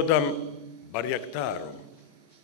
vojevodam barjaktarom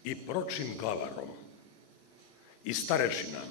i pročim glavarom, i starešinam,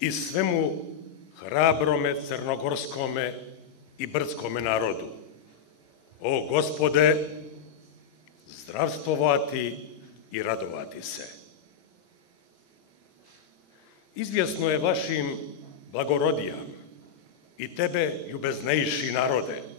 i svemu hrabrome crnogorskome i brdskome narodu. O gospode, zdravstvovati i radovati se. Izvjesno je vašim blagorodijam i tebe, ljubeznejši narode,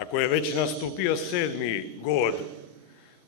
kako je već nastupio sedmi god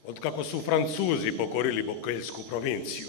od kako su Francuzi pokorili Bokeljsku provinciju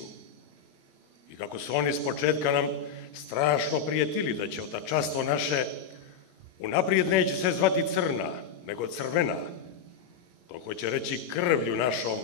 i kako su oni s početka nam strašno prijetili da će otačastvo naše unaprijed neće se zvati crna, nego crvena, to hoće reći krvlju našom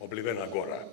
oblivena gora.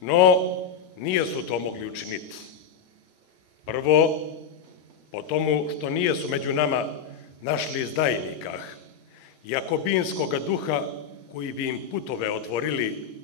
No, nije su to mogli učiniti. Prvo, po tomu što nije su među nama našli izdajnikah, jakobinskog duha koji bi im putove otvorili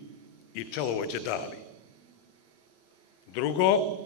i čelovođe dali. Drugo,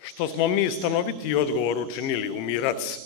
što smo mi stanoviti odgovor učinili u Mirac,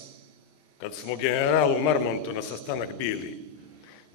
kad smo generalu Marmontu na sastanak bili,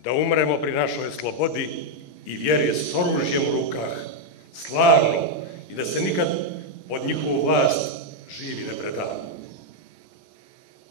da umremo pri našoj slobodi i vjeri s oružjem u rukah, slavno i da se nikad pod njihovu vlast živi ne predamo.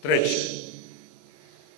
Treće,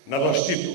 na Vlaštitu,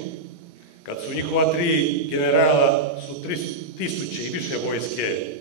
kad su njihova tri generala, su tri tisuće i više vojske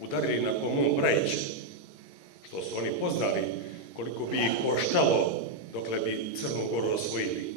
udarili na komun Brajiće, što su oni poznali koliko bi ih koštalo dokle bi Crnu Goru osvojili.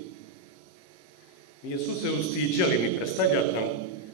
Nisu se ustiđali ni predstavljati nam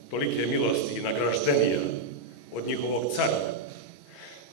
tolike milosti i nagraštenija od njihovog cara.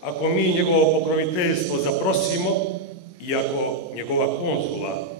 Ako mi njegovo pokroviteljstvo zaprosimo i ako njegova konzula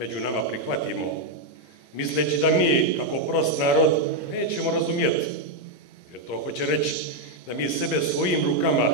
među nama prihvatimo, misleći da mi, kako prost narod, nećemo razumjeti. Jer to hoće reći da mi sebe svojim rukama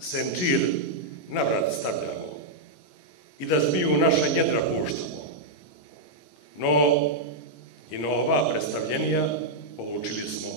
senčir navrat stavljamo i da zmiju naša njedra puštamo. No, i na ova predstavljenija polučili smo,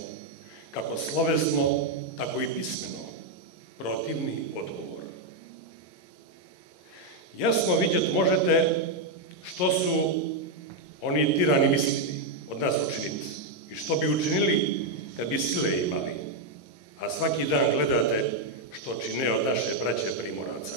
kako slovesno, tako i pismeno, protivni odgovor. Jasno vidjeti možete što su oni tirani mislili od nas učiniti i što bi učinili kad bi sile imali. A svaki dan gledate što čine od naše braće primoraca.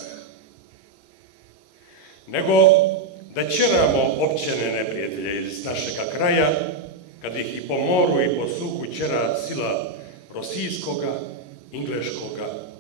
Nego da čeramo općene neprijatelje iz našega kraja, kad ih i po moru i po suhu čera sila rosijskoga, ingleškoga,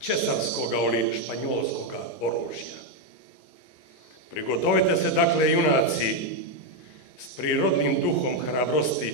česarskoga ili španjolskoga oružja. Prigotovite se, dakle, junaci, s prirodnim duhom hrabrosti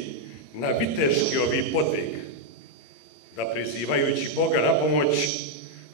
na viteški ovi podvig, da prizivajući Boga na pomoć,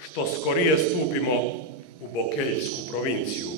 što skorije stupimo u Bokeljsku provinciju,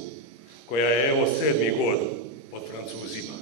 koja je evo sedmi god pod Francuzima.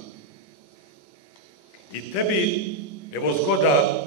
I tebi, evo zgoda,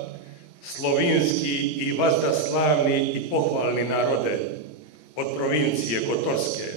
slovinski i vazda slavni i pohvalni narode od provincije Kotorske,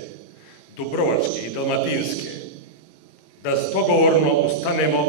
Dubrovačke i Dalmatinske, da stogovorno ustanemo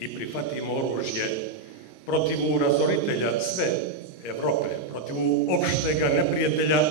i prihvatimo oružje protiv razoritelja sve Evrope, protiv opštega neprijatelja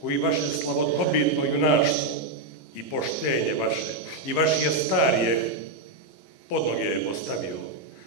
koji vaše slavodobitno junaštvo i poštenje vaše i vaš je starije podnoge je postavio,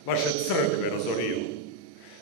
vaše crkve razorio,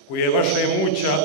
koji je vaša muća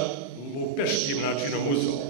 lupeškim načinom uzao,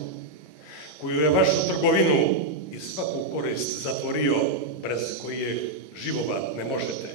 koju je vašu trgovinu svaku korist zatvorio, bez koje živovat ne možete.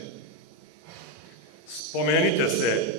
Spomenite se,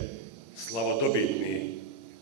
slavodobitni,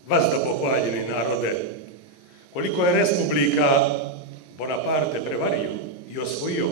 vas da pohvaljeni narode, koliko je Republika Bonaparte prevario i osvojio,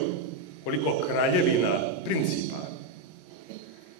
koliko kraljevina, principa.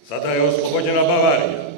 Sada je oslobođena Bavarija,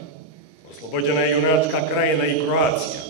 oslobođena je junačka krajina i Kroacija,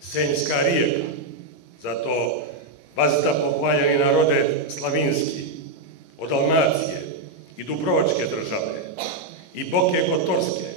Senjska rijeka, zato Vazda pohvaljeni narode slavinski, od Dalmacije i Dubrovačke države i Boke Kotorske,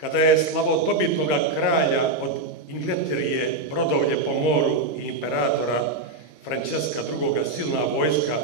kada je slavodobitnoga kralja od Ingleterije, Brodovlje po moru i imperatora Franceska II. silna vojska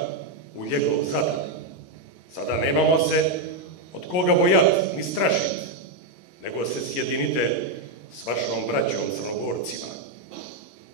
u njegov zadar. Sada nemamo se od koga bojati ni strašiti, nego se sjedinite s vašom braćom crnogorcima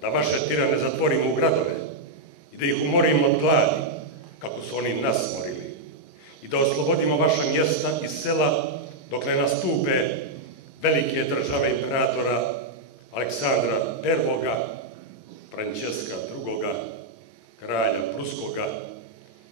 da vaše tirane zatvorimo u gradove i da ih umorimo od gladi, kako su oni nas morili. i da oslobodimo vaša mjesta i sela dok ne nastupe velike države imperatora Aleksandra I, Frančeska II, kralja Pruskoga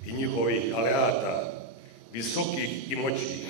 i njihovih aleata, visokih i moćnih,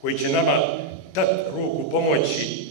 koji će nama dati ruku pomoći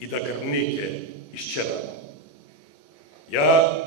i da krvnike išćevamo. Ja,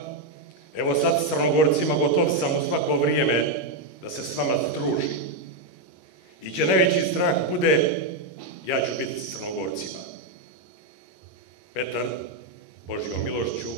evo sad s crnogorcima gotov sam u svako vrijeme da se s vama združim. I će najveći strah bude, ja ću biti s crnogorcima. Petar, Božjom milošću,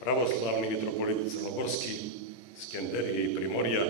pravoslavni mitropolit Crnogorski, Skenderije i Primorja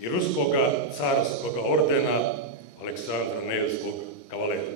i Ruskoga carskoga ordena Aleksandra Nevskog kavalera.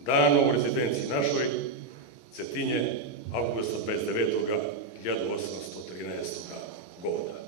Dano u rezidenciji našoj, Cetinje, avgusta 29. 1813. goda.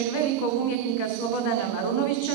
našeg velikog umjetnika Slobodana Marunovića,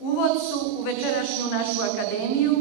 uvodcu u večerašnju našu akademiju,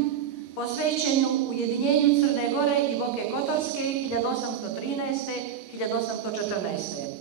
posvećenju Ujedinjenju Crne Gore i Boke Kotorske 1813-1814.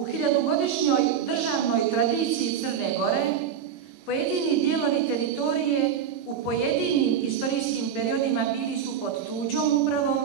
U hiljadugodišnjoj državnoj tradiciji Crne Gore pojedini dijelovi teritorije u pojedinim istorijskim periodima bili su pod tuđom upravom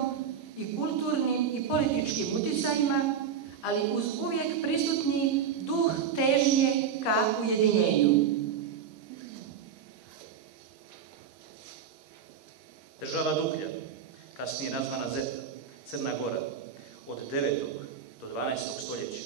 i kulturnim i političkim utjecajima, ali uz uvijek prisutni duh težnje ka ujedinjenju. Država Duklja, kasnije nazvana Zeta, Crna Gora, od 9. do 12. stoljeća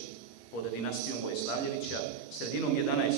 pod dinastijom Vojslavljevića, sredinom 11.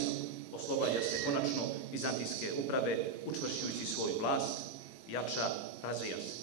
oslobađa se konačno Bizantijske uprave, učvršćujući svoju vlast, jača, razvija se.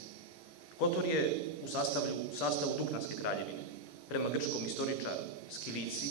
Kotor je u sastavu, u sastavu Dukranske kraljevine, prema grčkom istoričaru Skilici,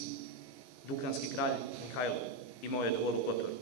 Dukranski kralj Mihajlo imao je dvor u Kotoru.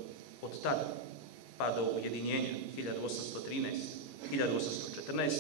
Od tada pa do ujedinjenja 1813-1814.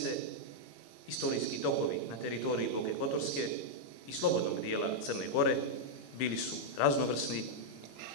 istorijski tokovi na teritoriji Boge Kotorske i slobodnog dijela Crne Gore bili su raznovrsni,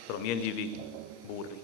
promjenljivi, burni.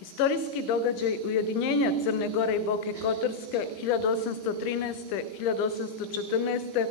Istorijski događaj ujedinjenja Crne Gore i Boke Kotorske 1813-1814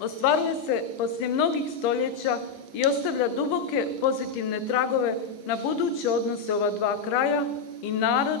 ostvaruje se poslije mnogih stoljeća i ostavlja duboke pozitivne tragove na buduće odnose ova dva kraja i narod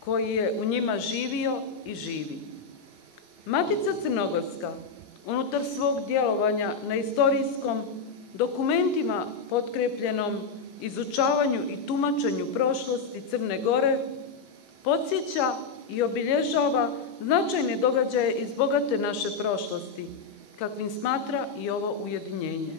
koji je u njima živio i živi. Matica Crnogorska, unutar svog djelovanja na istorijskom dokumentima potkrepljenom izučavanju i tumačenju prošlosti Crne Gore, podsjeća i obilježava značajne događaje iz bogate naše prošlosti, kakvim smatra i ovo ujedinjenje.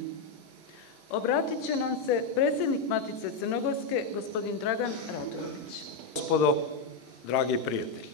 Obratit će nam se predsjednik Matice Crnogorske, gospodin Dragan Radović. Gospodo, dragi prijatelji,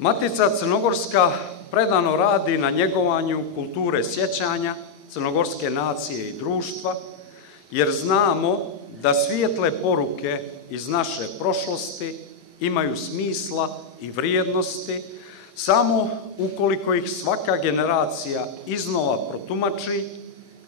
Matica Crnogorska predano radi na njegovanju kulture sjećanja crnogorske nacije i društva, jer znamo da svijetle poruke iz naše prošlosti imaju smisla i vrijednosti samo ukoliko ih svaka generacija iznova protumači,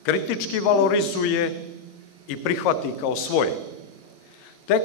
kritički valorizuje i prihvati kao svoje. Tek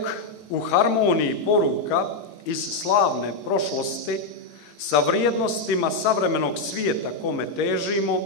u harmoniji poruka iz slavne prošlosti sa vrijednostima savremenog svijeta kome težimo,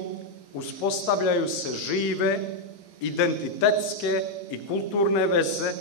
uspostavljaju se žive, identitetske i kulturne veze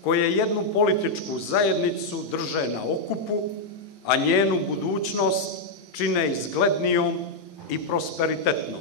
koje jednu političku zajednicu drže na okupu, a njenu budućnost čine izglednijom i prosperitetnom.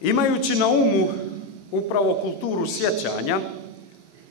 Imajući na umu upravo kulturu sjećanja,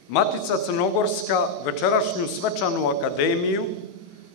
Matica Crnogorska večerašnju svečanu akademiju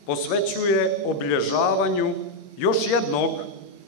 posvećuje obilježavanju još jednog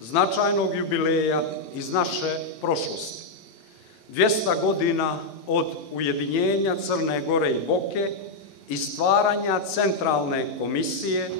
značajnog jubileja iz naše prošlosti. 200 godina od ujedinjenja Crne Gore i Boke i stvaranja centralne komisije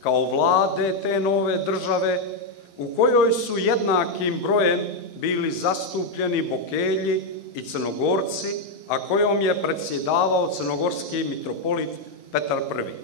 kao vlade te nove države u kojoj su jednakim brojem bili zastupljeni Bokelji i Crnogorci, a kojom je predsjedavao crnogorski mitropolit Petar I.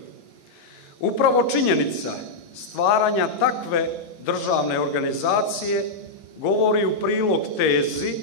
Upravo činjenica stvaranja takve državne organizacije govori u prilog tezi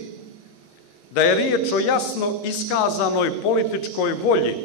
da je riječ o jasno iskazanoj političkoj volji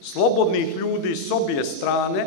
slobodnih ljudi s obje strane,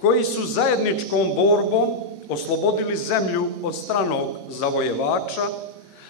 koji su zajedničkom borbom oslobodili zemlju od stranog zavojevača,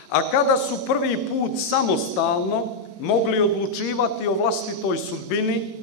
a kada su prvi put samostalno mogli odlučivati o vlastitoj sudbini,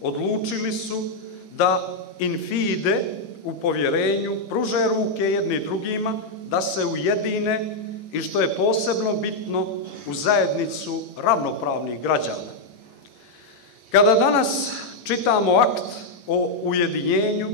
odlučili su da infide u povjerenju pruže ruke jedni drugima, da se ujedine i što je posebno bitno u zajednicu ravnopravnih građana. Kada danas čitamo akt o ujedinjenju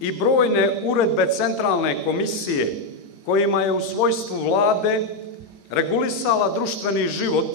i brojne uredbe Centralne komisije kojima je u svojstvu vlade regulisala društveni život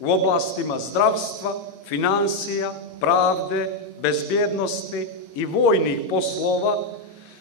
u oblastima zdravstva, financija, pravde, bezbjednosti i vojnih poslova,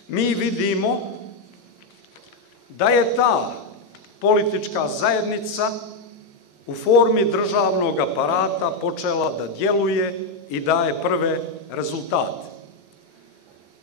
mi vidimo da je ta politička zajednica u formi državnog aparata počela da djeluje i daje prve rezultate.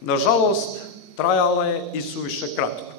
Nažalost, trajala je i suviše kratko.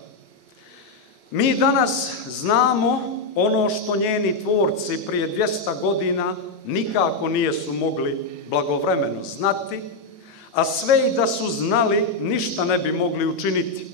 Mi danas znamo ono što njeni tvorci prije 200 godina nikako nije su mogli blagovremeno znati, a sve i da su znali, ništa ne bi mogli učiniti.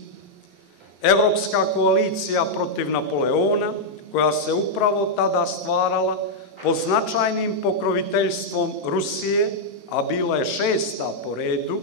Evropska koalicija protiv Napoleona, koja se upravo tada stvarala pod značajnim pokroviteljstvom Rusije, a bila je šesta po redu,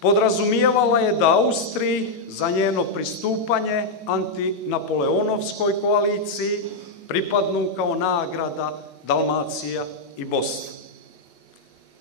podrazumijevala je da Austriji za njeno pristupanje antinapoleonovskoj koaliciji pripadnu kao nagrada Dalmacija i Bosna.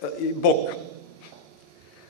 E, I Boka.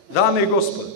Dame i gospode,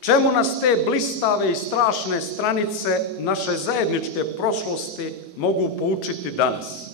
čemu nas te blistave i strašne stranice naše zajedničke prošlosti mogu poučiti danas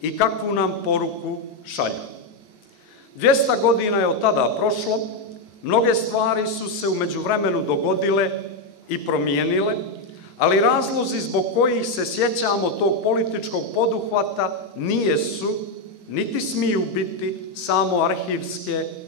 i kakvu nam poruku šalju? 200 godina je od tada prošlo, mnoge stvari su se u međuvremenu dogodile i promijenile, ali razlozi zbog kojih se sjećamo tog političkog poduhvata nije su, niti smiju biti samo arhivske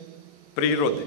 prirode.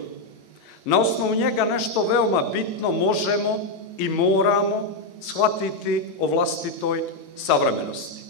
Na osnovu njega nešto veoma bitno možemo i moramo shvatiti o vlastitoj savremenosti.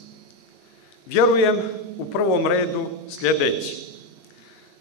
Vjerujem u prvom redu sljedeći.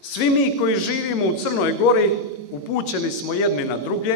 Svi mi koji živimo u Crnoj Gori upućeni smo jedni na druge,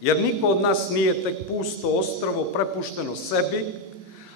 jer niko od nas nije tek pusto ostrovo prepušteno sebi,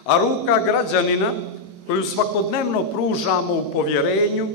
a ruka građanina koju svakodnevno pružamo u povjerenju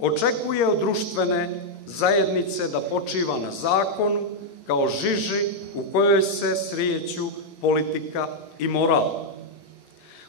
očekuje od društvene zajednice da počiva na zakonu kao žiži u kojoj se srijeću politika i moral.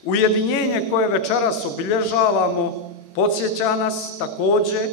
Ujedinjenje koje večeras obilježavamo podsjeća nas također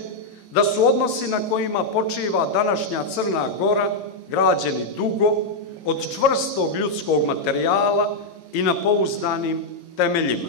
da su odnosi na kojima počiva današnja Crna Gora građeni dugo, od čvrstog ljudskog materijala i na pouzdanim temeljima,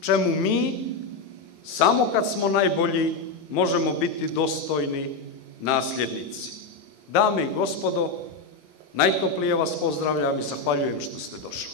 čemu mi, samo kad smo najbolji, možemo biti dostojni nasljednici. Dame i gospodo, najtoplije vas pozdravljam i zahvaljujem što ste došli.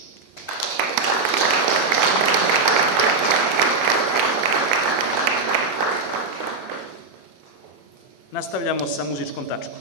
Nastavljamo sa muzičkom tačkom.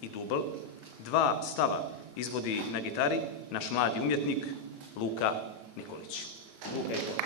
I dubl, dva stava izvodi na gitari naš mladi umjetnik Luka Nikolić. Luka Nikolić.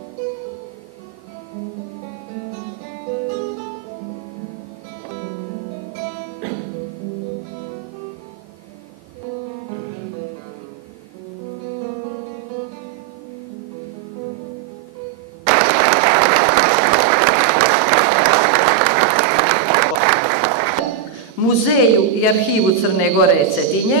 I arhivu Crne Gore Cetinje,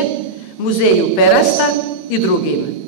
Muzeju Perasta i drugim.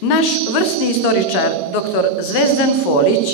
Naš vrsni istoričar, dr. Zvezdan Folić,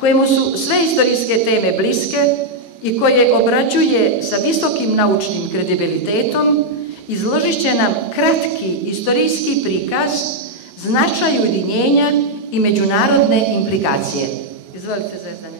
kojemu su sve istorijske teme bliske i koje obrađuje sa visokim naučnim kredibilitetom, izložit će nam kratki istorijski prikaz značaj ujedinjenja i međunarodne implikacije. Izvolite, Zvezdane.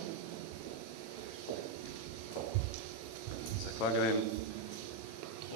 Zahvaljujem.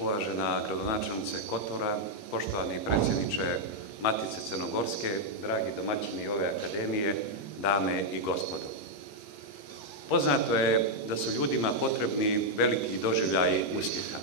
Uvažena gradonačelnice Kotora, poštovani predsjedniče Matice Crnogorske, dragi domaćini ove akademije, dame i gospodo. Poznato je da su ljudima potrebni veliki doživljaji uspjeha.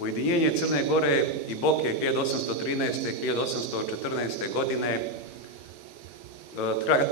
Ujedinjenje Crne Gore i Boke 1813. i 1814. godine e,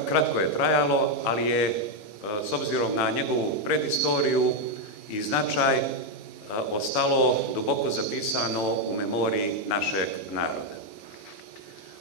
kratko je trajalo, ali je e, s obzirom na njegovu predistoriju i značaj ostalo duboko zapisano u memoriji našeg naroda.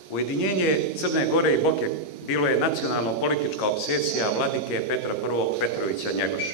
Ujedinjenje Crne Gore i Boke bilo je nacionalno-politička obsesija vladike Petra I. Petrovića Njegoša.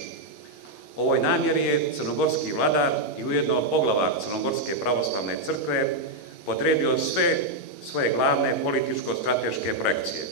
Ovoj namjeri je crnogorski vladar i ujedno poglavak Crnogorske pravoslavne crkve podredio sve svoje glavne političko-strateške projekcije.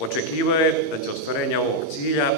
Očekivao je da će ostvarenje ovog cilja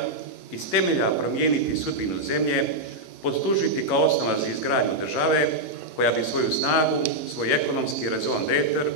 iz temelja promijeniti sudbinu zemlje, poslužiti kao osnova za izgradnju države koja bi svoju snagu, svoj ekonomski rezon deter,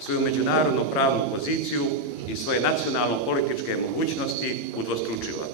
svoju međunarodnu pravnu poziciju i svoje nacionalno-političke mogućnosti udvostručila.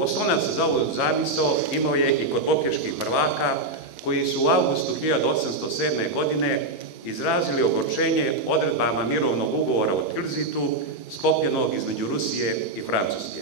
oslonac za ovu zamisao imao je i kod bokeških prvaka koji su u augustu 1807. godine izrazili ogorčenje odredbama mirovnog ugovora o Tilzitu sklopljenog između Rusije i Francuske.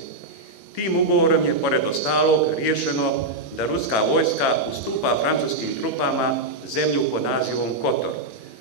Tim ugovorom je, pored ostalog, riješeno da ruska vojska ustupa francuskim trupama zemlju pod nazivom Kotor.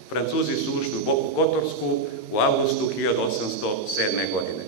Francuzi su ušli u Boku Kotorsku u avgustu 1807. godine.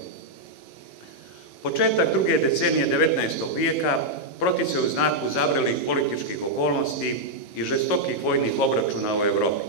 Početak druge decenije 19. vijeka protice u znaku zabrelih političkih okolnosti i žestokih vojnih obračuna u Europi.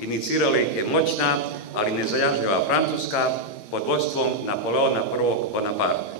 Inicirala ih je moćna, ali nezajažljiva Francuska pod vodstvom Napoleona I. Bonaparte.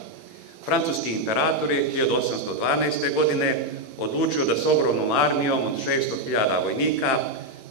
Francuski imperator je 1812. godine odlučio da s ogromnom armijom od 600.000 vojnika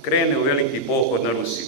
krene u veliki pohod na Rusiju.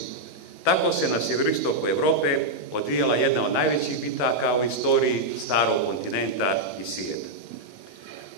Tako se na sjeveristoku Europe odvijala jedna od najvećih bitaka u istoriji starog kontinenta i svijeta.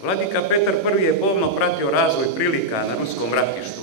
Vladika Petar I je pomno pratio razvoj prilika na ruskom ratištu.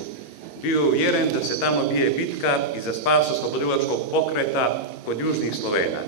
Bio je uvjeren da se tamo bije bitka i za spas oslobodilačkog pokreta kod južnih Slovena.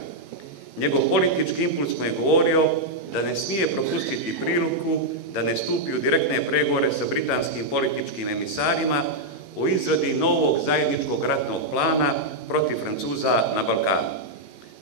Njegov politički impuls mu je govorio da ne smije propustiti priliku da ne stupi u direktne pregovore sa britanskim političkim emisarima o izradi novog zajedničkog ratnog plana protiv Francuza na Balkanu.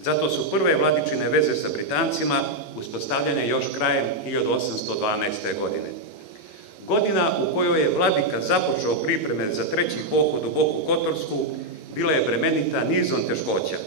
Zato su prve vladičine veze sa Britancima uspostavljene još krajem 1812. godine. Godina u kojoj je vladika započeo pripreme za treći pohod u Boku Kotorsku bila je bremenita nizom teškoća.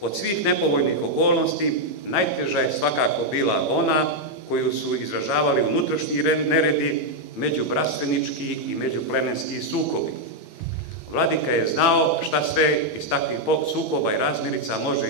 Od svih nepovoljnih okolnosti najteža je svakako bila ona koju su izražavali unutrašnji neredi, međubrastvenički i međuplemenski sukobi. Vladika je znao šta sve iz takvih sukoba i razmirica može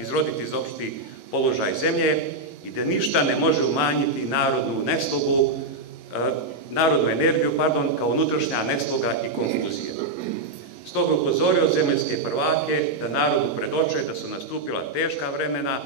izroditi iz opšti položaj zemlje i da ništa ne može umanjiti narodnu neslogu, e, narodnu energiju, pardon, kao unutrašnja nesloga i konfuzija. Stoga upozorio zemljske prvake da narodu predoče da su nastupila teška vremena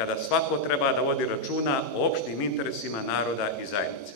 kada svako treba da vodi računa o opštim interesima naroda i zajednice.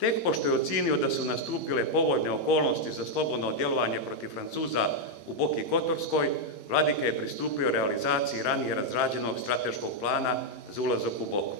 Tek pošto je ocijenio da su nastupile povoljne okolnosti za slobodno djelovanje protiv Francuza u Boki Kotorskoj, vladika je pristupio realizaciji ranije razrađenog strateškog plana za ulazak u Boku.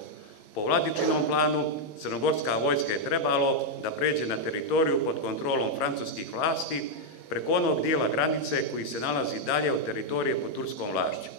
Po vladičinom planu, crnogorska vojska je trebalo da pređe na teritoriju pod kontrolom francuskih vlasti preko onog dijela granice koji se nalazi dalje od teritorije pod turskom vlašću.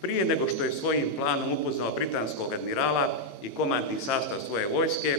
Prije nego što je svojim planom upoznao britanskog admirala i komandni sastav svoje vojske,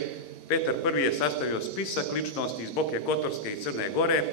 Petar I je sastavio spisak ličnosti iz Boke Kotorske i Crne Gore,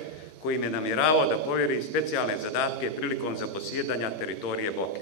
kojim je namjeravao da povjeri specijalne zadatke prilikom zaposjedanja teritorije Boke.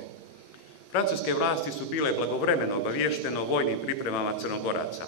Francuske vlasti su bile blagovremeno obavještene o vojnim pripremama crnogoraca.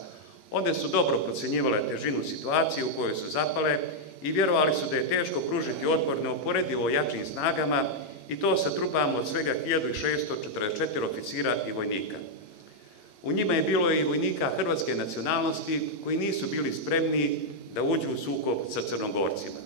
One su dobro procjenjivale težinu situacije u kojoj su zapale i vjerovali su da je teško pružiti otpor neuporedivo jačim snagama i to sa trupama od svega 1644 oficira i vojnika. U njima je bilo i vojnika hrvatske nacionalnosti koji nisu bili spremni da uđu u sukob sa Crnogorcima.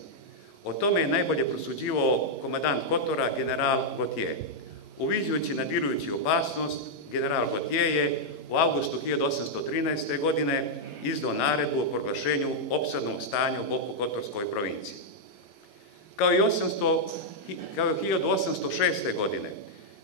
O tome je najbolje prosuđivao komadant Kotora, general Gautier. Uviđujući nadirujući opasnost, general Gautier je u augustu 1813. godine izdao naredbu o proglašenju opsadnog stanja u Boku Kotorskoj provinciji. Kao i, 800, kao i 1806. godine,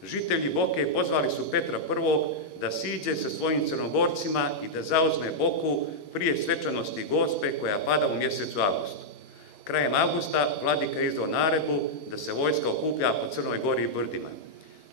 žitelji Boke pozvali su Petra I da siđe sa svojim crnogorcima i da zauzme Boku prije svečanosti gospe koja pada u mjesecu augustu. Krajem augusta vladika izdao naredbu da se vojska okuplja po Crnoj gori i Brdima.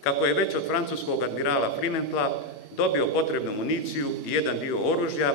Kako je već od francuskog admirala Frimentla dobio potrebnu municiju i jedan dio oružja,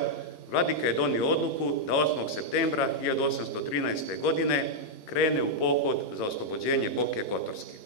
vladika je donio odluku da 8. septembra 1813. godine krene u pohod za oslobođenje Boke Kotorske.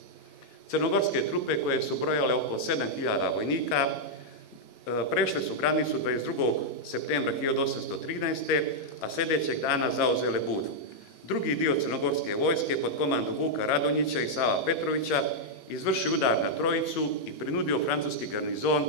Crnogorske trupe koje su brojale oko 7000 vojnika e, prešle su granicu 22. septembra 1813. a sljedećeg dana zauzele Budu. Drugi dio crnogorske vojske pod komandu Vuka Radonjića i Sava Petrovića izvrši udar na Trojicu i prinudio francuski garnizon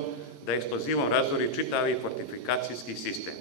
da eksplozivom razori čitavi fortifikacijski sistem.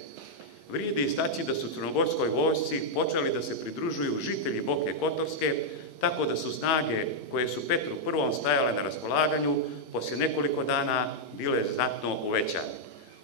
Vrijedi istaći da su crnogorskoj vojsci počeli da se pridružuju žitelji Boke Kotorske, tako da su snage koje su Petru I stajale na raspolaganju poslije nekoliko dana bile znatno uvećane.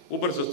Ubrzo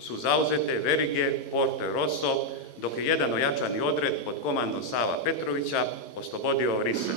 su zauzete Verige, Porto i Rosso, dok je jedan ojačani odred pod komandom Sava Petrovića oslobodio Risa.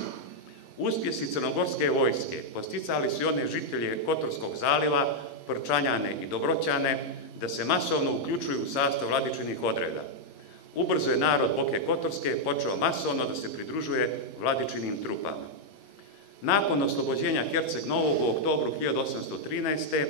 Uspjesi crnogorske vojske posticali su i one žitelje Kotorskog zaliva, Prčanjane i Dobroćane, da se masovno uključuju u sastav vladičinih odreda. Ubrzo je narod Boke Kotorske počeo masovno da se pridružuje vladičinim trupama. Nakon oslobođenja Herceg Novog u oktobru 1813.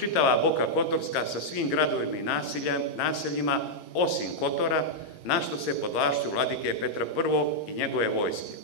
čitava Boka Kotorska sa svim gradovima i naseljima, osim Kotora, našto se pod vlašću vladike Petra I i njegove vojske.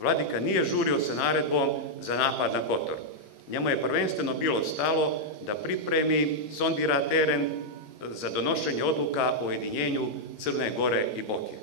Vladika nije žurio sa naredbom za napad na Kotor. Njemu je prvenstveno bilo stalo da pripremi, sondira teren za donošenje odluka o ujedinjenju Crne Gore i Boke.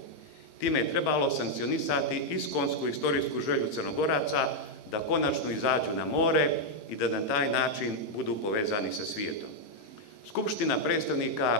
Time je trebalo sankcionisati iskonsku istorijsku želju crnogoraca da konačno izađu na more i da na taj način budu povezani sa svijetom. Skupština predstavnika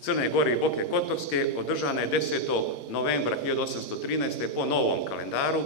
Crne Gore i Boke Kotorske održana je 10. novembra 1813. po novom kalendaru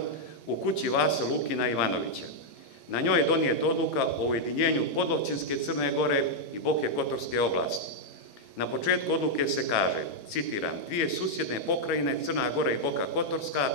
u kući Vasa Lukina Ivanovića. Na njoj je donijet odluka o ujedinjenju Podovćinske Crne Gore i Boke Kotorske oblasti. Na početku odluke se kaže, citiram, dvije susjedne pokrajine, Crna Gora i Boka Kotorska,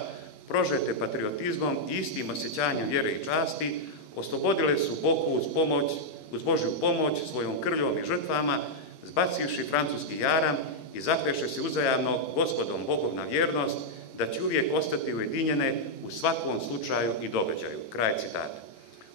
prožete patriotizmom i istim osjećanjem vjere i časti, oslobodile su Boku uz pomoć, uz Božju pomoć, svojom krvljom i žrtvama, zbacivši francuski jaram i zakleše se uzajamno gospodom Bogom na vjernost, da će uvijek ostati ujedinjene u svakom slučaju i događaju. Kraj citata.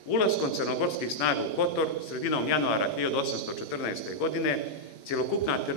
Ulaskom crnogorskih snaga u Kotor, sredinom januara 1814. godine, cjelokupna e,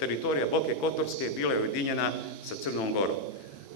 teritorija Boke Kotorske bila je ujedinjena sa Crnom Gorom.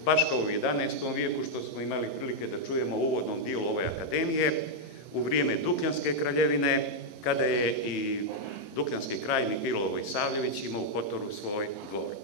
Baš kao u 11. vijeku, što smo imali prilike da čujemo u uvodnom dijelu ove akademije, u vrijeme Dukljanske kraljevine, kada je i Dukljanski kraj Mihajlo Savljević imao u Kotoru svoj dvor.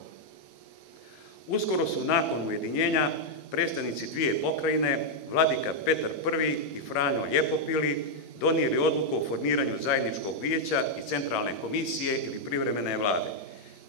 Uskoro su nakon ujedinjenja predstavnici dvije pokrajine, vladika Petar I i Franjo Ljepopili, donijeli odluku o formiranju zajedničkog vijeća i centralne komisije ili privremene vlade,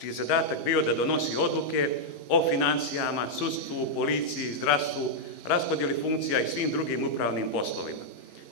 čiji je zadatak bio da donosi odluke o financijama, sudstvu, policiji, zdravstvu, raspodjeli funkcija i svim drugim upravnim poslovima.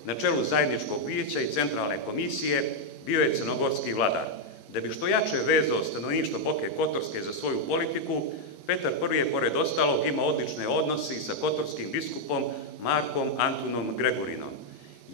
Na čelu zajedničkog vijeća i centralne komisije bio je crnogorski vladar. Da bi što jače vezao stanovništvo Boke Kotorske za svoju politiku, Petar I je, pored ostalog, ima odlične odnosi sa kotorskim biskupom Markom Antunom Gregorinom.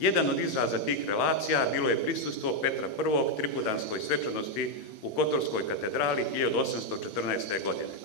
Jedan od izraza tih relacija bilo je prisustvo Petra I tripudanskoj svečanosti u Kotorskoj katedrali 1814. godine.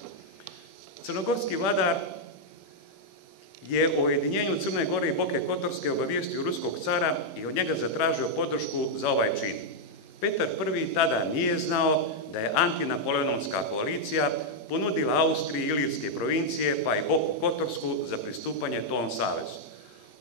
Crnogorski vladar je o ujedinjenju Crne Gore i Boke Kotorske obavijestio ruskog cara i od njega zatražio podršku za ovaj čin. Petar I tada nije znao da je antinapoleonska koalicija ponudila Austriji Ilirske provincije, pa i Boku Kotorsku za pristupanje tom savezu.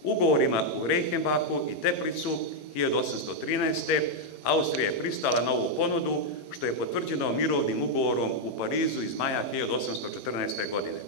Ugovorima u Reichenbachu i Teplicu 1813. Austrija je pristala na ovu ponudu, što je potvrđeno mirovnim ugovorom u Parizu iz maja 1814. godine.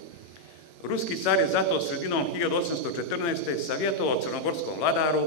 Ruski car je zato sredinom 1814. savjetovao crnogorskom vladaru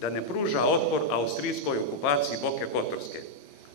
da ne pruža otpor austrijskoj okupaciji Boke Kotorske.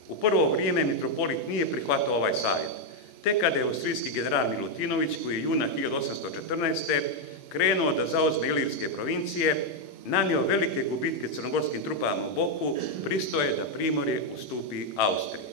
U prvo vrijeme mitropolit nije prihvatao ovaj savjet. Tek kada je austrijski general Milutinović, koji je juna 1814. krenuo da zauzme ilirske provincije, nanio velike gubitke crnogorskim trupama u boku, pristoje da Primorje ustupi Austriji.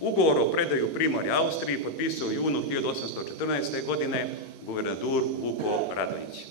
Ugovor o predaju Primorja Austriji potpisao junu 1814. godine guvernadur Vuko Radović.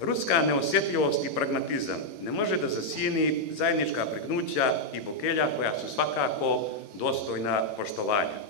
Ruska neosjetljivost i pragmatizam ne može da zasijeni zajednička pregnuća i bokelja koja su svakako dostojna poštovanja.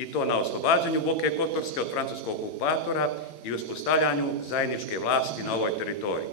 I to na oslobađanju Boke Kotorske od francuskog okupatora i uspostavljanju zajedničke vlasti na ovoj teritoriji.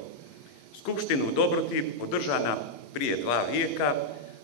Skupštinu u Dobroti, održana prije dva vijeka,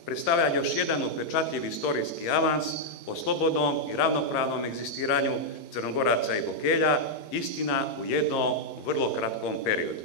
predstavlja još jedan upečatljiv istorijski avans o slobodnom i ravnopravnom egzistiranju Crnogoraca i Bokelja, istina u jednom vrlo kratkom periodu.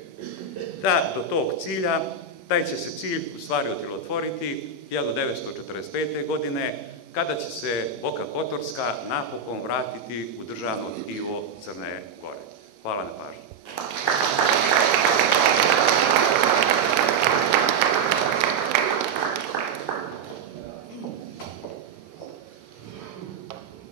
Da, do tog cilja, taj će se cilj u stvari otvoriti 1945. godine, kada će se Boka Kotorska napokon vratiti u državno tkivo Crne Gore. Hvala na pažnju.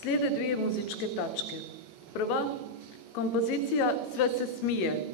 Slijede dvije muzičke tačke. Prva, kompozicija Sve se smije,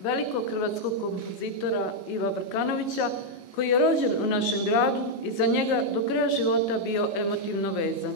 velikog hrvatskog kompozitora Iva Vrkanovića, koji je rođen u našem gradu i za njega do kraja života bio emotivno vezan.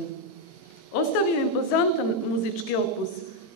Ostavio impozantan muzički opus,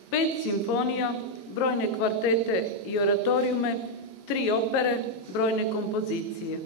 pet simfonija, brojne kvartete i oratorijume, tri opere, brojne kompozicije.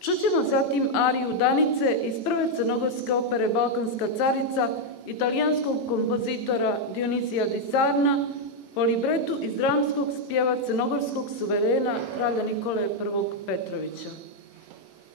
Čućemo zatim Ariju Danice iz prve crnogorske opere Balkanska carica italijanskog kompozitora Dionizija Disarna po libretu iz dramskog spjeva crnogorskog suverena kralja Nikole I. Petrovića.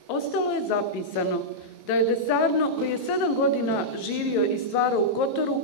Ostalo je zapisano da je Desarno, koji je sedam godina živio i stvarao u Kotoru,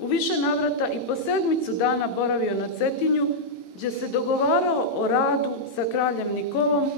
u više navrata i po sedmicu dana boravio na Cetinju, gdje se dogovarao o radu sa kraljem Nikolom,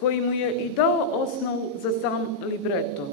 koji mu je i dao osnovu za sam libreto.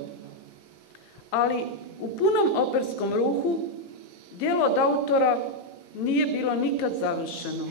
Ali u punom operskom ruhu dijelo od autora nije bilo nikad završeno.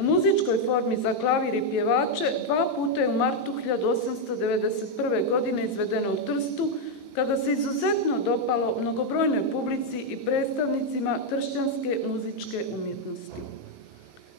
U muzičkoj formi za klavir i pjevače dva puta je u martu 1891. godine izvedeno u Trstu, kada se izuzetno dopalo mnogobrojnoj publici i predstavnicima tršćanske muzičke umjetnosti.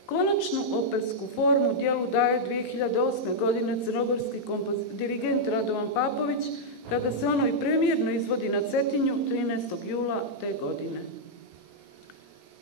Konačnu opersku formu dijelu daje 2008. godine crnogorski dirigent Radovan Papović, kada se ono i premjerno izvodi na Cetinju 13. jula te godine.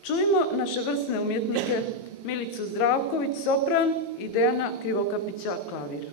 Čujmo naše vrsne umjetnike Milicu Zdravković, sopran i Dejana Krivokapića, klavir.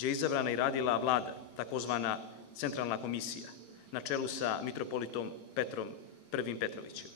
Gdje je izabrana i radila vlada, takozvana centralna komisija, na čelu sa mitropolitom Petrom I. Petrovićem.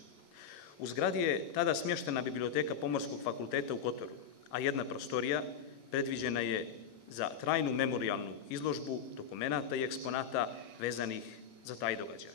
U zgradi je tada smještena biblioteka Pomorskog fakulteta u Kotoru, a jedna prostorija predviđena je za trajnu memorialnu izložbu dokumenata i eksponata vezanih za taj događaj.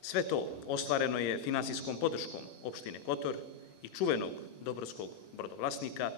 Sve to ostvareno je finansijskom podrškom opštine Kotor i čuvenog dobroskog brodovlasnika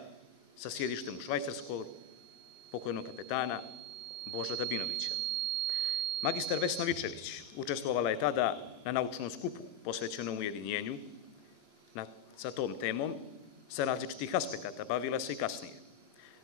sa sjedištem u Švajcarskoj, pokojnog kapetana Boža Dabinovića. Magistar Vesna Vičević učestvovala je tada na naučnom skupu posvećenom ujedinjenju sa tom temom, sa različitih aspekata, bavila se i kasnije.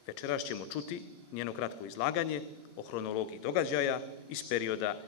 Večeras ćemo čuti njeno kratko izlaganje o hronologiji događaja iz perioda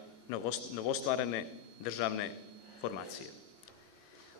novostvarene državne formacije.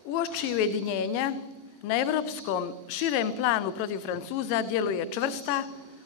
U oči ujedinjenja na evropskom širem planu protiv Francuza djeluje čvrsta,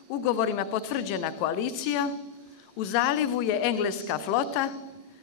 ugovorima potvrđena koalicija, u zalivu je engleska flota,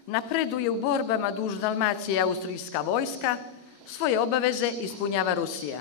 napreduje u borbama duž Dalmacije austrijska vojska, svoje obaveze ispunjava Rusija.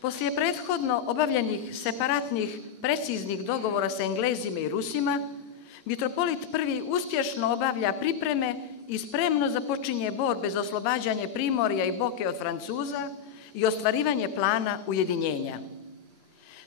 Poslije prethodno obavljenih separatnih, preciznih dogovora sa Englezima i Rusima, mitropolit prvi uspješno obavlja pripreme i spremno započinje borbe za oslobađanje Primorja i Boke od Francuza i ostvarivanje plana ujedinjenja.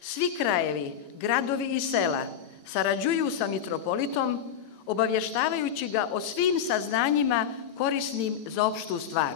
Svi krajevi, gradovi i sela sarađuju sa mitropolitom, obavještavajući ga o svim saznanjima korisnim za opštu stvar.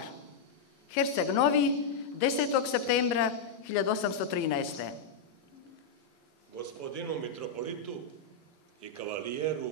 Herceg Novi, 10. septembra 1813. Gospodinu mitropolitu i kavalijeru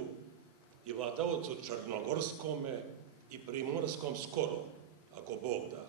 i vladavcu Črnogorskome i Primorskom skoro, ako Bog da,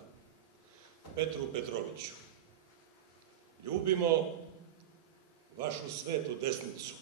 Petru Petroviću. Ljubimo vašu svetu desnicu,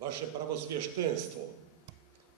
vaše pravosvještenstvo.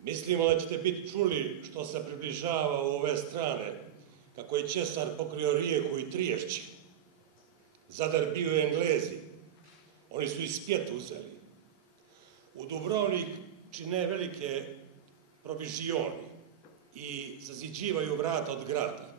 Mislimo da ćete biti čuli što se približava u ove strane, kako je Česar pokrio rijeku i triješći. Zadar bio Englezi, oni su i spjet uzeli. U Dubrovnik čine velike provižioni i zaziđivaju vrata od grada.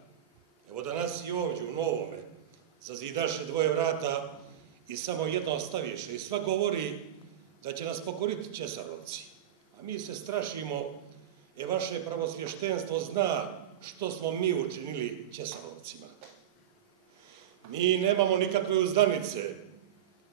Evo danas i ovdje u Novome zazidaše dvoje vrata i samo jedno ostaviše i sva govori da će nas pokoriti Česarovci. A mi se strašimo, e vaše pravosvještenstvo zna što smo mi učinili Česarovcima. Mi nemamo nikakve uzdanice,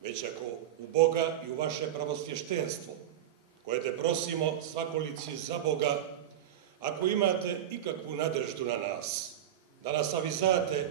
već ako u Boga i u vaše pravosvještenstvo, koje te prosimo svakolici za Boga, ako imate ikakvu nadeždu na nas, da nas avizate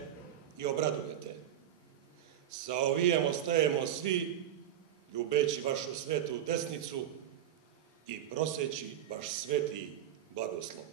i obradujete. Sa ovijem ostajemo svi, ljubeći vašu svetu desnicu i proseći vaš sveti blagoslov.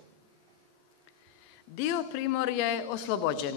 Dio Primorja je oslobođen.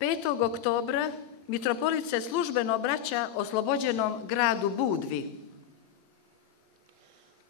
5. oktobra mitropolit se službeno obraća oslobođenom gradu Budvi.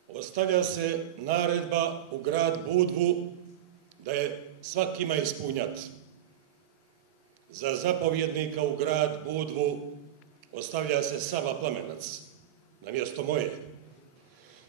Ostavlja se naredba u grad Budvu da je svakima ispunjat. Za zapovjednika u grad Budvu ostavlja se Sava Plamenac na mjesto moje.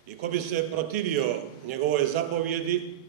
I ko bi se protivio njegovoj zapovjedi,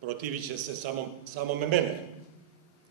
protivit će se samom, samome mene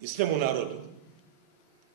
i svemu narodu.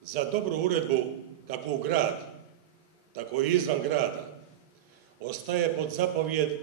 Za dobru uredbu, kako u grad, tako i izvan grada, ostaje pod zapovjed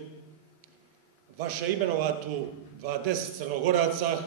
vaše imenovatu 20 crnogoraca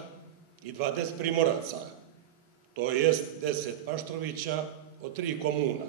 i 20 primoraca, to jest 10 Paštrovića od tri komuna,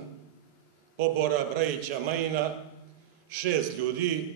Pobora, Brajića, Majina, šest ljudi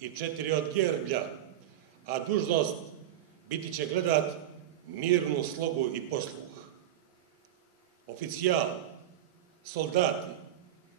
i četiri od Gerblja, a dužnost biti će gledat mirnu slogu i posluh. Oficijal, soldati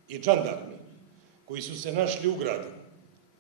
i džandarmi koji su se našli u gradu,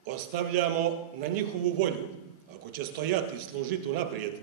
ostavljamo na njihovu volju, ako će stojati i služiti naprijed,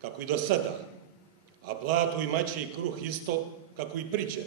kako i do sada, a platu i maće i kruh isto, kako i priđe.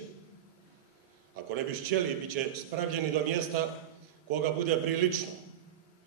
Ako ne bi šćeli, bit će spravljeni do mjesta koga bude prilično.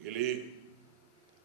Ili,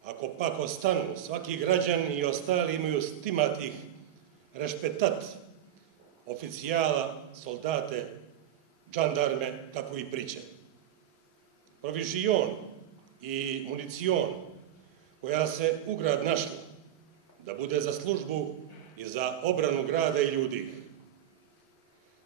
ako pak ostanu, svaki građan i ostali imaju stimatih rešpetat oficijala, soldate, džandarme, kako i priče. Provižion i municion koja se u grad našla da bude za službu i za obranu grada i ljudi.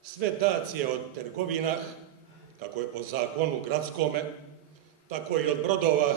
sve dacije od trgovina, kako je po zakonu gradskome, tako i od brodova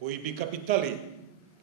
koji bi kapitali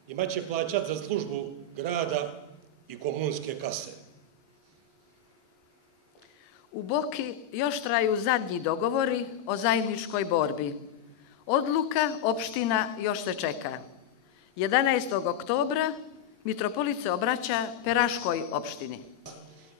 imaće plaćati za službu grada i komunske kase. U Boki još traju zadnji dogovori o zajedničkoj borbi. Odluka opština još se čeka. 11. oktobra mitropolit se obraća Peraškoj opštini.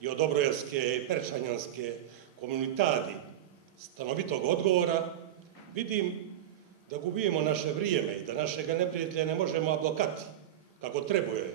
I od Obrojarske i Perčanjanske komunitadi stanovitog odgovora vidim da gubimo naše vrijeme i da našega neprijatelja ne možemo ablokati kako trebuje,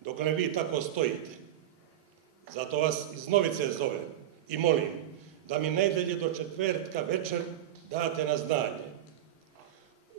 dok ne vi tako stojite. Zato vas iz Novice zovem i molim da mi najdelje do četvrtka večer date na znanje.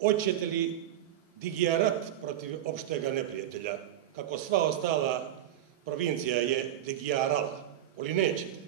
Hoćete li digijarat protiv opštega neprijatelja, kako sva ostala provincija je digijarala, ali nećete,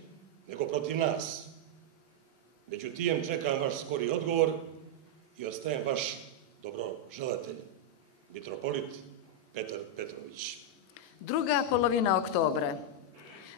nego protiv nas. Međutim, čekam vaš skori odgovor i ostajem vaš dobroželatelj, mitropolit Petar Petrović. Druga polovina oktobra.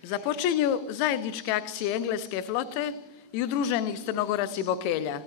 Započinju zajedničke akcije engleske flote i udruženih Crnogorac i Bokelja.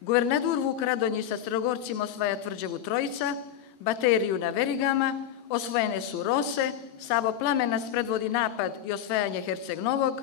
Guvernadur Vuk Radonji sa Crnogorcima osvaja tvrđevu Trojica, bateriju na Verigama, osvojene su Rose, Savo Plamenac predvodi napad i osvajanje Herceg Novog,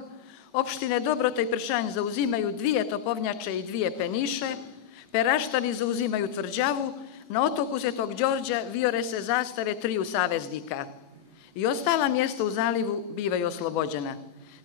opštine Dobrota i Pršanj zauzimaju dvije topovnjače i dvije peniše, Peraštani zauzimaju tvrđavu, na otoku Svetog Đorđa viore se zastave triju saveznika i ostala mjesta u zalivu bivaju oslobođena.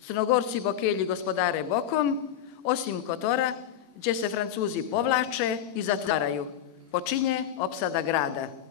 Crnogorci Bokelji gospodare Bokom, osim Kotora, gdje se Francuzi povlače i zatvaraju. Počinje opsada grada.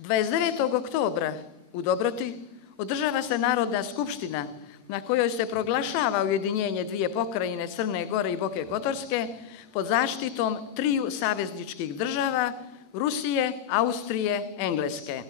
29. oktobra u Dobroti održava se Narodna skupština na kojoj se proglašava ujedinjenje dvije pokrajine Crne Gore i Boke Kotorske pod zaštitom triju savezničkih država Rusije, Austrije, Engleske.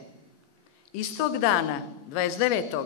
Istog dana, 29.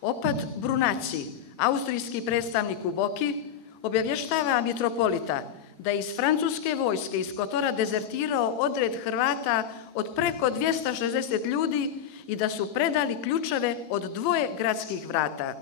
opat Brunaci, austrijski predstavnik u Boki, objavještava mitropolita da je iz francuske vojske iz Kotora dezertirao odred Hrvata od preko 260 ljudi i da su predali ključeve od dvoje gradskih vrata.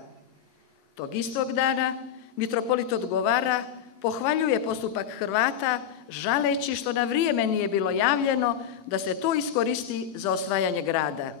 Tog istog dana mitropolit odgovara, pohvaljuje postupak Hrvata, žaleći što na vrijeme nije bilo javljeno da se to iskoristi za osvajanje grada.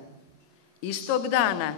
Istog dana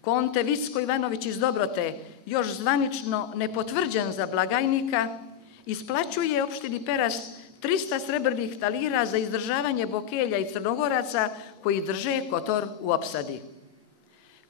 Konte Vicko Ivanović iz Dobrote, još zvanično nepotvrđen za blagajnika, isplaćuje opštini Peras 300 srebrnih talira za izdržavanje Bokelja i Crnogoraca koji drže Kotor u opsadi.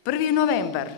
1. novembar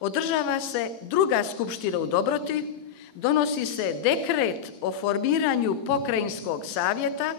održava se druga skupština u Dobroti, donosi se dekret o formiranju pokrajinskog savjeta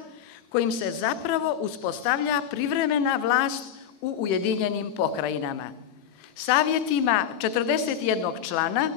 kojim se zapravo uspostavlja privremena vlast u Ujedinjenim pokrajinama. Savjet ima 41 člana,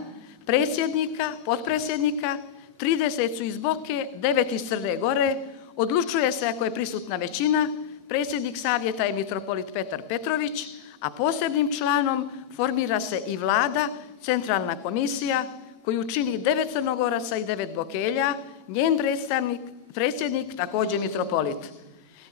predsjednika, potpredsjednika, 30 su iz Boke, 9 iz Crne Gore, odlučuje se ako je prisutna većina, predsjednik savjeta je mitropolit Petar Petrović, a posebnim članom formira se i vlada, centralna komisija, koju čini devet crnogoraca i devet bokelja, njen predstavnik, predsjednik također mitropolit.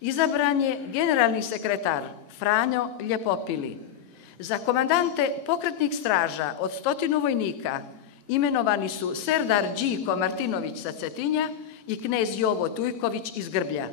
Izabran je generalni sekretar Franjo Ljepopili. Za komandante pokretnih straža od stotinu vojnika imenovani su Serdar Điko Martinović sa Cetinja i knez Jovo Tujković iz Grblja.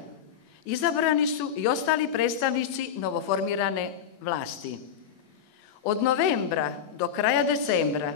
Izabrani su i ostali predstavnici novoformirane vlasti. Od novembra do kraja decembra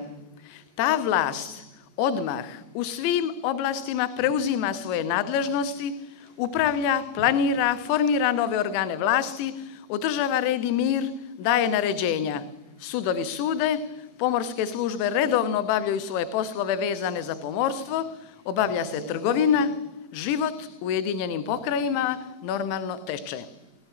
ta vlast odmah u svim oblastima preuzima svoje nadležnosti, upravlja, planira, formira nove organe vlasti, održava red i mir, daje naređenja. Sudovi sude, pomorske službe redovno obavljaju svoje poslove vezane za pomorstvo, obavlja se trgovina, život u Ujedinjenim pokrajima normalno teče.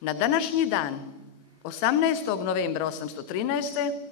Na današnji dan, 18. novembra 813.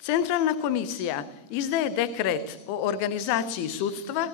Centralna komisija izdaje dekret o organizaciji sudstva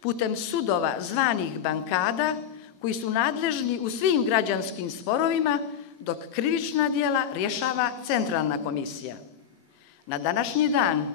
putem sudova zvanih bankada koji su nadležni u svim građanskim sporovima dok krivična dijela rješava Centralna komisija. Na današnji dan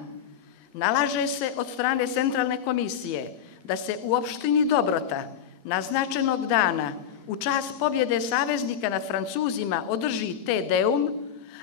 nalaže se od strane Centralne komisije da se u opštini Dobrota naznačenog dana u čas pobjede saveznika nad Francuzima održi te deum,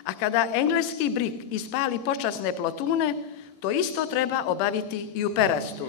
a kada engleski brik ispali počasne plotune, to isto treba obaviti i u Perastu.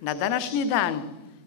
Na današnji dan,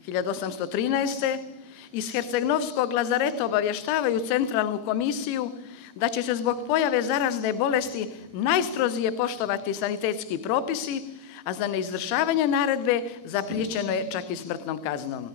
1813. iz Hercegnovskog lazareta obavještavaju centralnu komisiju da će se zbog pojave zarazne bolesti najstrozije poštovati sanitetski propisi, a za neizvršavanje naredbe zapriječeno je čak i smrtnom kaznom.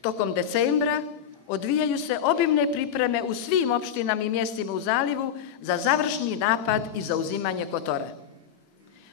Tokom decembra odvijaju se obimne pripreme u svim opštinama i mjestima u zalivu za završni napad i zauzimanje Kotora.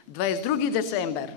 22. decembar.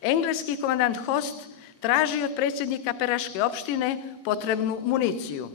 Engleski komandant Host traži od predsjednika Peraške opštine potrebnu municiju.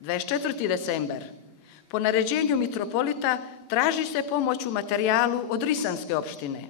24. decembar. Po naređenju mitropolita traži se pomoć u materijalu od Risanske opštine.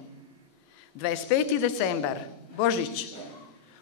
25. decembar. Božić.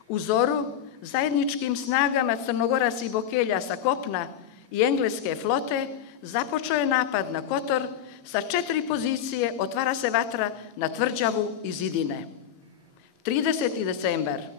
U zoru zajedničkim snagama Crnogorac i Bokelja sa kopna i engleske flote započeo je napad na Kotor sa četiri pozicije otvara se vatra na tvrđavu i zidine. 30. decembar.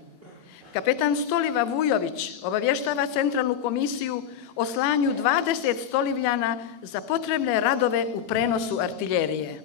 Kapetan Stoliva Vujović obavještava centralnu komisiju o slanju 20 stolivljana za potrebne radove u prenosu artiljerije.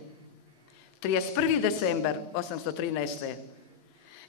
31. decembar 813.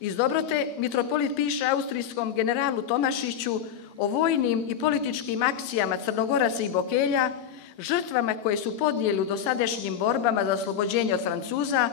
Iz Dobrote mitropolit piše austrijskom generalu Tomašiću o vojnim i političkim akcijama Crnogoraca i Bokelja, žrtvama koje su podnijeli u dosadašnjim borbama za oslobođenje od Francuza,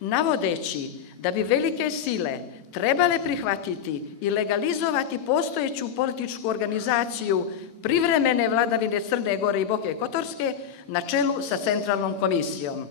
navodeći da bi velike sile trebale prihvatiti i legalizovati postojeću političku organizaciju privremene vladavine Crne Gore i Boke Kotorske na čelu sa centralnom komisijom.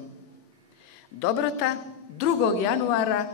Dobrota 2. januara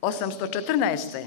814.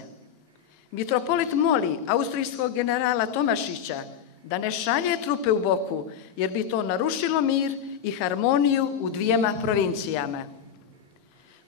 Mitropolit moli austrijskog generala Tomašića da ne šalje trupe u boku, jer bi to narušilo mir i harmoniju u dvijema provincijama.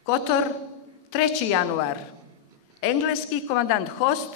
Kotor, 3. januar. Engleski komandant Host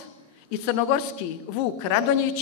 i crnogorski Vuk Radonjić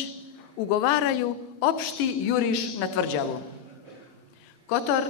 ugovaraju opšti juriš na tvrđavu. Kotor,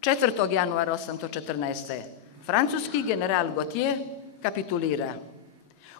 4. januar 814. Francuski general Gautier kapitulira.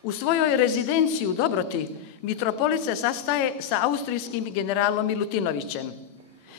U svojoj rezidenciji u Dobroti mitropolit se sastaje sa austrijskim generalom Milutinovićem.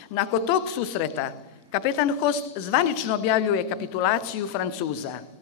Nakon tog susreta kapetan Host zvanično objavljuje kapitulaciju Francuza.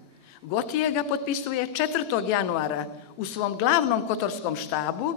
Gotije ga potpisuje 4. januara u svom glavnom kotorskom štabu,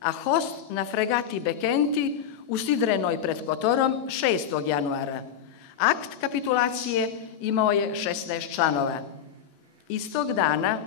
a Host na fregati Bekenti u Sidrenoj pred Kotorom 6. januara. Akt kapitulacije imao je 16 članova. Istog dana,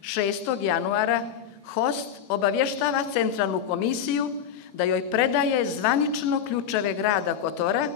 6. januara, Host obavještava centralnu komisiju da joj predaje zvanično ključeve grada Kotora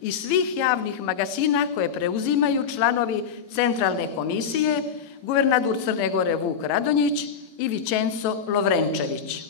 i svih javnih magazina koje preuzimaju članovi centralne komisije, guvernadur Crne Gore Vuk Radonjić i Vičenco Lovrenčević.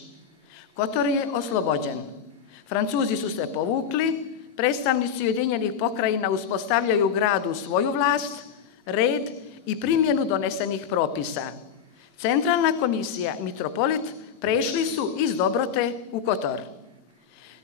Kotor je oslobođen. Francuzi su se povukli, predstavnici Ujedinjenih pokrajina uspostavljaju gradu svoju vlast, red i primjenu donesenih propisa. Centralna komisija i mitropolit prešli su iz Dobrote u Kotor.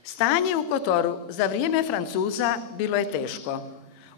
Stanje u Kotoru za vrijeme Francuza bilo je teško.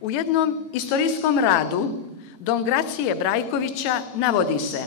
U jednom istorijskom radu Don Gracije Brajkovića navodi se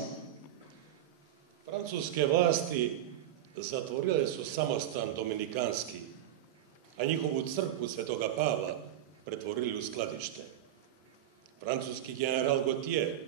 Francuske vlasti zatvorile su samostan dominikanski, a njihovu crkvu Svetoga Pavla pretvorili u skladište. Francuski general Gautier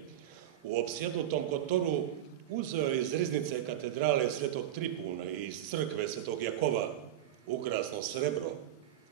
u opsjednutom Kotoru uzeo je iz riznice katedrale Svetog Tripuna i iz crkve Svetog Jakova ukrasno srebro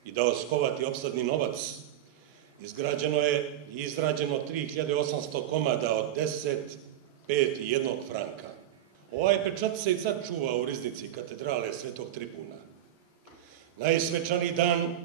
i dao skovati opsadni novac. Izgrađeno je i izrađeno 3800 komada od 10, 5 i 1 franka. Ovaj pečat se i sad čuva u riznici katedrale Svetog Tripuna. Najsvečaniji dan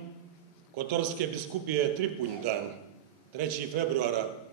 Kotorske biskupije je Tripunj dan, 3. februara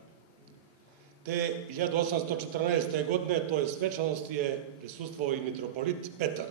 te 1814. godine toj svečanosti je prisustvovao i mitropolit Petar.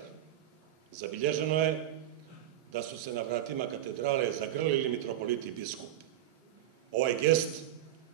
Zabilježeno je da su se na vratima katedrale zagrlili mitropolit i biskup. Ovaj gest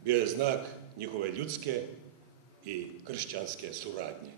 bio je znak njihove ljudske i kršćanske suradnje.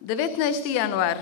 19. januar.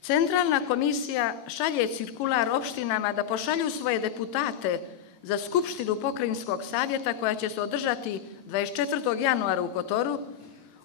Centralna komisija šalje cirkular opštinama da pošalju svoje deputate za Skupštinu Pokrajinskog savjeta koja će se održati 24. januara u Kotoru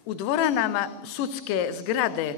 u dvoranama sudske zgrade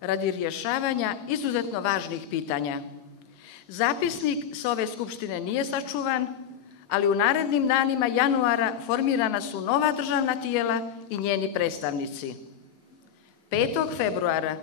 radi rješavanja izuzetno važnih pitanja. Zapisnik s ove skupštine nije sačuvan, ali u narednim danima januara formirana su nova državna tijela i njeni predstavnici. 5. februara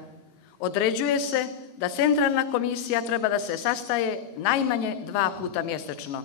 određuje se da centralna komisija treba da se sastaje najmanje dva puta mjesečno.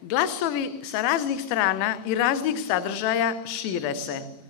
Glasovi sa raznih strana i raznih sadržaja šire se.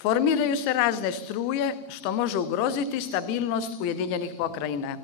Formiraju se razne struje što može ugroziti stabilnost Ujedinjenih pokrajina.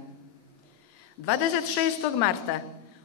26. marta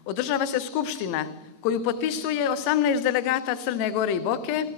održava se skupština koju potpisuje 18 delegata Crne Gore i Boke,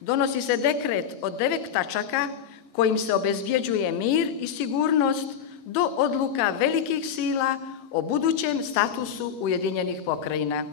donosi se dekret od devet tačaka kojim se obezbjeđuje mir i sigurnost do odluka velikih sila o budućem statusu Ujedinjenih pokrajina.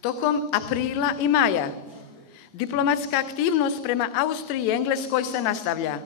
Tokom aprila i maja diplomatska aktivnost prema Austriji i Engleskoj se nastavlja.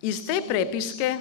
Iz te prepiske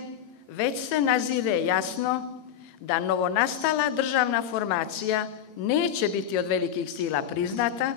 već se nazire jasno da novonastala državna formacija neće biti od velikih sila priznata,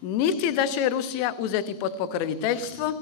niti da će Rusija uzeti pod pokroviteljstvo,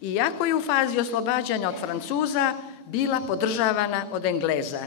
iako je u fazi oslobađanja od Francuza bila podržavana od Engleza.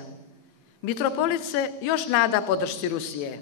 Mitropolit se još nada podršci Rusije.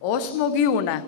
8. juna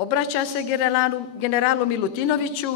obraća se generalu, generalu Milutinoviću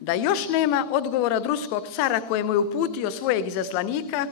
da još nema odgovora od ruskog cara kojemu je uputio svojeg izaslanika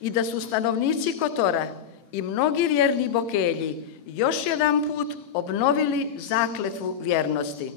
i da su stanovnici Kotora i mnogi vjerni bokelji još jedan put obnovili zakletvu vjernosti.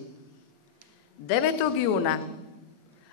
9. juna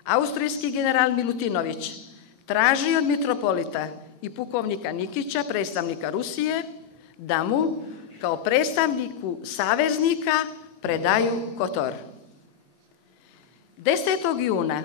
austrijski general Milutinović traži od mitropolita i pukovnika Nikića, predstavnika Rusije, da mu kao predstavniku saveznika predaju Kotor. 10. juna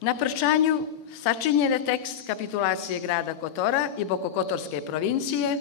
na prčanju sačinjen je tekst kapitulacije grada Kotora i Bokokotorske provincije,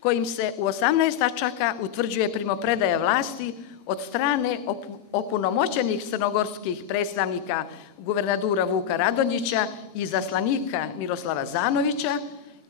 kojim se u 18 tačaka utvrđuje primopredaja vlasti od strane opunomoćenih crnogorskih predstavnika guvernadura Vuka Radonjića i zaslanika Miroslava Zanovića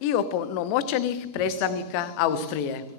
i opunomoćenih predstavnika Austrije.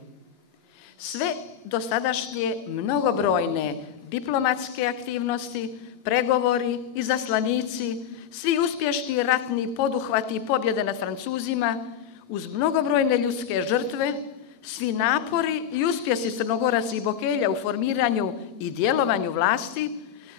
Sve dosadašnje mnogobrojne diplomatske aktivnosti, pregovori i zaslanici, svi uspješni ratni poduhvati i pobjede nad Francuzima, uz mnogobrojne ljudske žrtve, svi napori i uspjesi Crnogoraca i Bokelja u formiranju i djelovanju vlasti,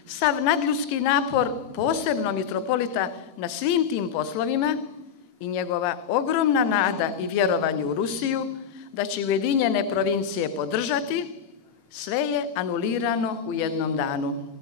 sav nadljudski napor posebno mitropolita na svim tim poslovima i njegova ogromna nada i vjerovanje u Rusiju da će Ujedinjene provincije podržati, sve je anulirano u jednom danu.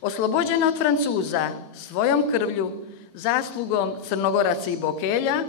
Oslobođena od Francuza svojom krvlju, zaslugom Crnogoraca i Bokelja,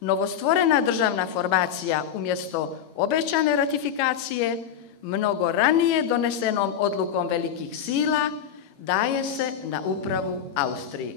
novostvorena državna formacija umjesto obećane ratifikacije, mnogo ranije donesenom odlukom velikih sila, daje se na upravu Austriji.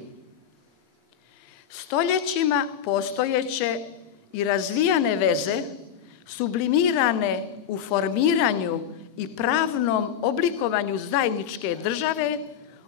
Stoljećima postojeće i razvijane veze, sublimirane u formiranju i pravnom oblikovanju zajedničke države,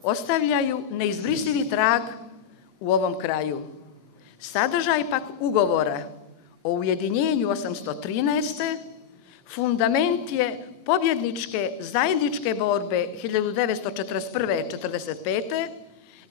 ostavljaju neizbrisivi trag u ovom kraju. Sadržaj pak ugovora o ujedinjenju 813. fundament je pobjedničke zajedničke borbe 1941-45.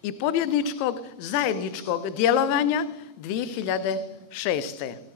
i pobjedničkog zajedničkog djelovanja 2006.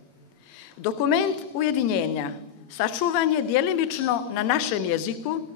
Dokument ujedinjenja sačuvan je djelimično na našem jeziku,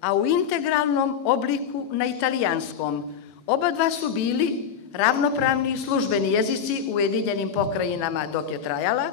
a u integralnom obliku na italijanskom. Oba dva su bili ravnopravni službeni jezici u Ujedinjenim pokrajinama dok je trajala,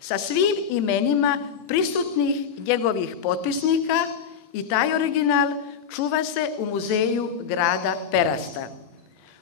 sa svim imenima prisutnih njegovih potpisnika i taj original čuva se u muzeju grada Perasta.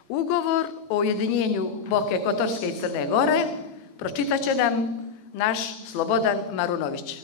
Ugovor o ujedinjenju Boke Kotorske i Crne Gore pročitat će nam naš Slobodan Marunović.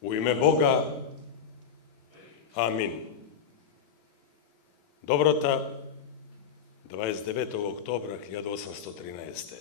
U ime Boga, amin. Dobrota, 29. oktobra 1813.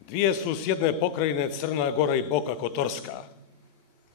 Dvije su s jedne pokrajine Crna Gora i Boka Kotorska,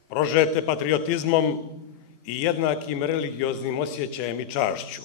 prožete patriotizmom i jednakim religioznim osjećajem i čašću.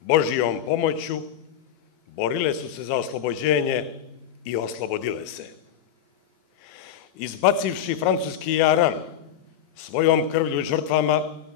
Božijom pomoću borile su se za oslobođenje i oslobodile se. Izbacivši francuski jaram svojom krvlju žrtvama,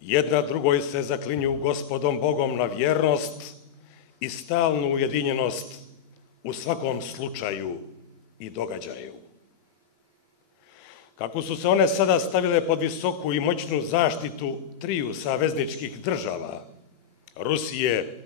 jedna drugoj se zaklinju gospodom Bogom na vjernost i stalnu ujedinjenost u svakom slučaju i događaju. Kako su se one sada stavile pod visoku i moćnu zaštitu triju savezničkih država, Rusije,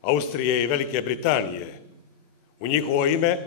Austrije i Velike Britanije, u njihovo ime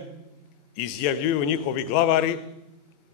izjavljuju njihovi glavari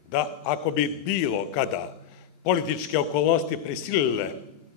da ako bi bilo kada političke okolnosti prisilile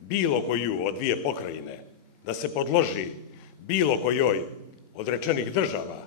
bilo koju od dvije pokrajine da se podloži bilo kojoj od rečenih država,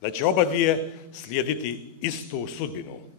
da će oba dvije slijediti istu sudbinu,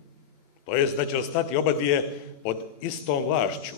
to jest da će ostati oba dvije pod istom vlašću,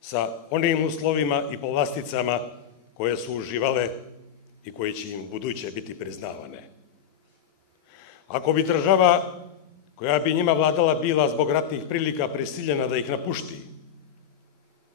sa onim uslovima i povlasticama koje su uživale i koje će im buduće biti priznavane. Ako bi država koja bi njima vladala bila zbog ratnih prilika prisiljena da ih napušti,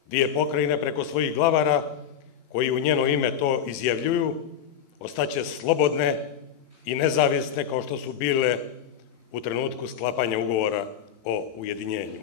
dvije pokrajine preko svojih glavara koji u njeno ime to izjavljuju, ostaće slobodne i nezavisne kao što su bile u trenutku sklapanja ugovora o ujedinjenju.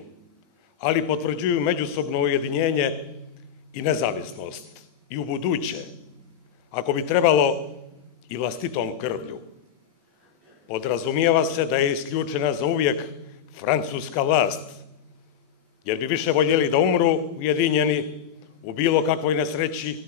Ali potvrđuju međusobno ujedinjenje i nezavisnost i u buduće, ako bi trebalo i vlastitom krvlju. Podrazumijeva se da je isključena za uvijek francuska vlast, jer bi više voljeli da umru ujedinjeni u bilo kakvoj nesreći,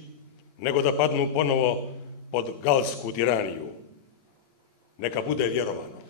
nego da padnu ponovo pod galsku tiraniju. Neka bude vjerovano.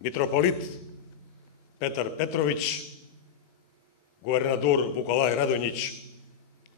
Mitropolit Petar Petrović, guvernadur Vukolaj Radonjić,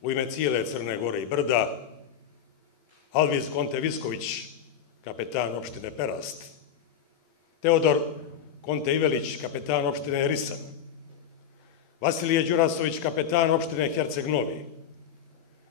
u ime cijele Crne Gore i Brda, Alviz Konte Visković, kapetan opštine Perast, Teodor Konte Ivelić, kapetan opštine Risan, Vasilije Đurasović, kapetan opštine Herceg Novi,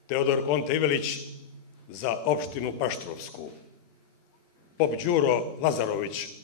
Teodor Konte Ivelić za opštinu Paštrovsku, Pop Đuro Lazarović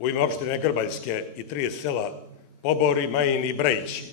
u ime opštine Grbaljske i trije sela Pobori, Majini i Brejići,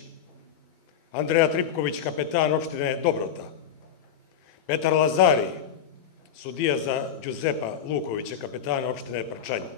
Andreja Tripković, kapetan opštine Dobrota, Petar Lazari, sudija za Đuzepa Lukovića, kapetana opštine Prčanje,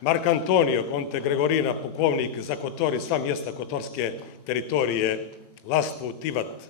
Mark Antonio, konte Gregorina, pukovnik za Kotor i sva mjesta kotorske teritorije, Lastvu, Tivat,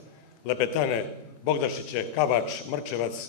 Lepetane, Bogdašiće, Kavač, Mrčevac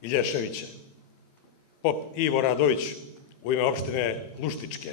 i Lješeviće. Pop Ivo Radović u ime opštine Luštičke.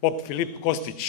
Pop Filip Kostić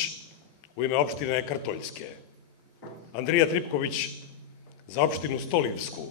u ime opštine Krtoljske. Andrija Tripković za opštinu Stolivsku.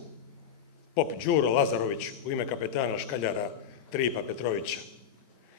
Pop Đuro Lazarović u ime kapetana Škaljara Tripa Petrovića.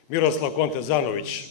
Miroslav Konte Zanović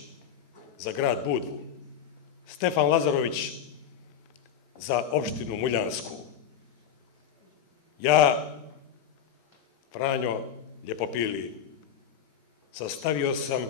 za grad Budvu. Stefan Lazarović za opštinu Muljansku. Ja, Franjo Ljepopili, sastavio sam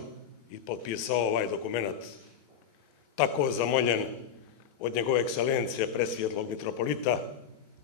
i potpisao ovaj dokument tako zamoljen od njegove ekscelencije presvjetlog mitropolita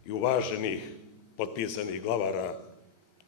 i uvaženih potpisanih glavara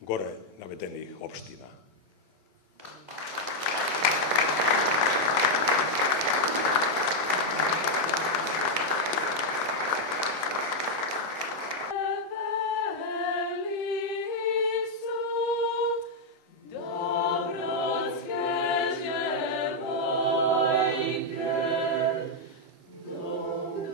gore navedenih opština.